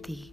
svatý.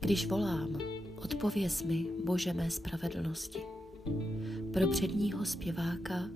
Když volám, odpověz mi, Bože mé spravedlnosti. Pro předního zpěváka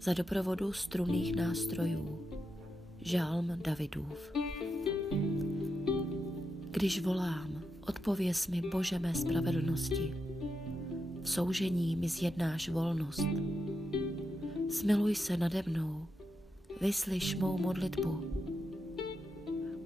za doprovodu strunných nástrojů. Žálm Davidův. Když volám, odpověz mi, Bože mé spravedlnosti. V soužení mi zjednáš volnost. Smiluj se nade mnou, vyslyš mou modlitbu.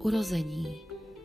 Urození,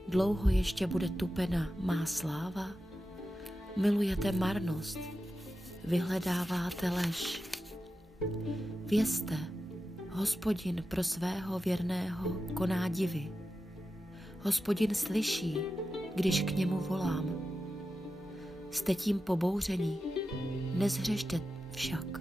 dlouho ještě bude tupena má sláva? Milujete marnost, vyhledáváte lež. Vězte, hospodin pro svého věrného koná divy. Hospodin slyší, když k němu volám. Jste tím pobouření, nezhřešte však.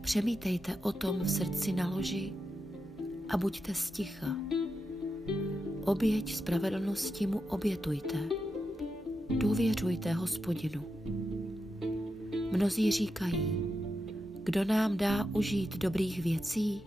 Přemítejte o tom v srdci na loži a buďte sticha. Oběť spravedlnosti mu obětujte. Důvěřujte hospodinu. Mnozí říkají, kdo nám dá užít dobrých věcí?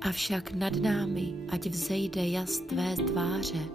Avšak nad námi, ať vzejde jas tvé tváře,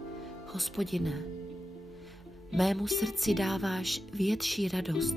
hospodine. Mému srdci dáváš větší radost,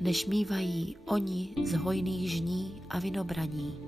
než mývají oni z hojných žní a vinobraní.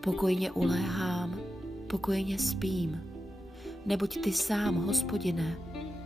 Pokojně uléhám, pokojně spím, neboť ty sám, hospodine,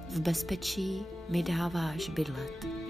v bezpečí mi dáváš bydlet.